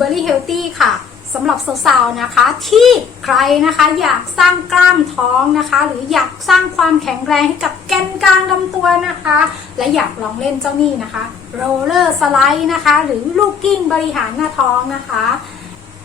Berry Healthy ค่ะสำหรับสาวๆนะคะ ที่ใครนะคะอยากสร้างกล้ามท้องนะคะ หรืออยากสร้างความแข็งแรงให้กับแกนกลางลำตัวนะคะ และอยากลองเล่นเจ้านี่นะคะโรลเลอร์สไลด์นะคะ หรือลูกกิ้งบริหารหน้าท้องนะคะ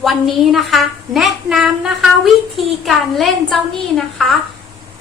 วันนี้นะคะ แนะนำนะคะวิธีการเล่นเจ้านี่นะคะ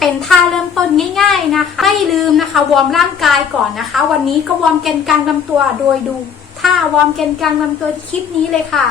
เป็นท่าเริ่มต้นง่าย ๆนะคะ ไม่ลืมนะคะวอร์มร่างกายก่อนนะคะ วันนี้ก็วอร์มแกนกลางลำตัวโดยดู ท่าวอร์มแกนกลางลำตัวคลิปนี้เลยค่ะ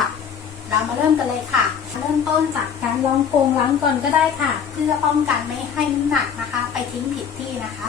เรามาเริ่มกันเลยค่ะ เริ่มต้นจากการลองโกงหลังก่อนก็ได้ค่ะ เพื่อป้องกันไม่ให้น้ำหนักนะคะ ไปทิ้งผิดที่นะคะ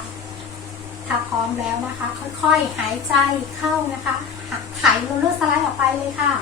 ถ้าพร้อมแล้วนะคะ ค่อยๆหายใจเข้านะคะหักไถโรลเลอร์สไลด์ออกไปเลยค่ะ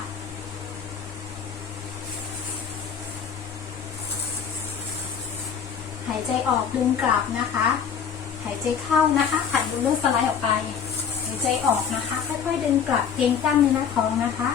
หายใจออกดึงกลับนะคะ หายใจเข้านะคะไถโรลเลอร์สไลด์ออกไป ใจออกนะคะ ค่อยๆดึงกลับเกรงกล้ามเนื้อหน้าท้องนะคะ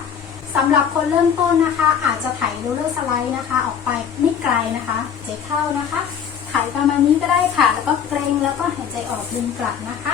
สำหรับคนเริ่มต้นนะคะ อาจจะไถโรลเลอร์สไลด์นะคะ ออกไปไม่ไกลนะคะหายใจเข้านะคะไถประมาณนี้ก็ได้ค่ะ แล้วก็เกรงแล้วก็หายใจออกดึงกลับนะคะ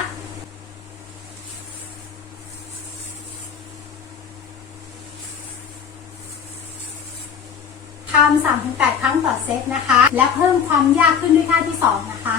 ทำสามถึงแปดครั้งต่อเซตนะคะ และเพิ่มความยากขึ้นด้วยท่าที่สองนะคะ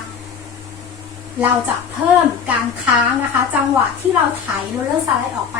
เราจะเพิ่มการค้างนะคะ จังหวะที่เราไถโรลเลอร์สไลด์ออกไป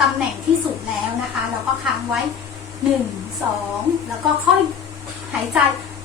ตำแหน่งที่สุดแล้วนะคะ เราก็ค้างไว้หนึ่งสองแล้วก็ค่อยหายใจ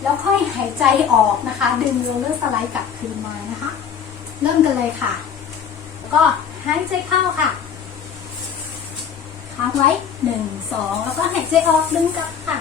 แล้วค่อยหายใจออกนะคะ ดึงโรลเลอร์สไลด์กลับคืนมานะคะ เริ่มกันเลยค่ะ แล้วก็หายใจเข้าค่ะ ค้างไว้หนึ่งสองแล้วก็หายใจออกดึงกลับค่ะ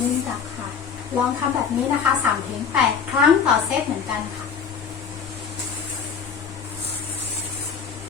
ดึงกลับค่ะ ลองทำแบบนี้นะคะ3ถึง8ครั้งต่อเซตเหมือนกันค่ะ